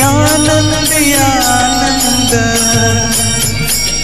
आनंद आनंद।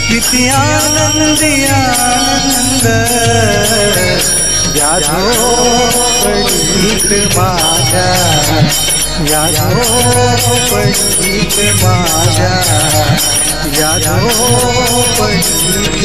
किती आनंद आनंद। या झोपडीत माझ्या या झोपडीत माझ्या या झोपडीत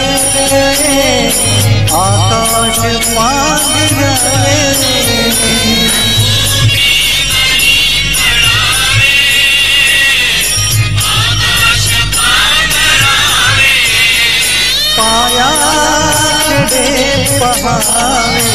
चढ़े पहावे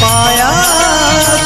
पाया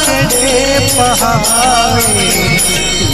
चढ़े पहावे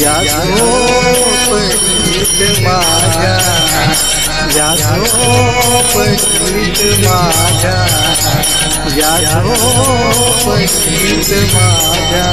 या झोपडीत माझ्या या झोपडीत माझ्या या झोपडीत माझ्या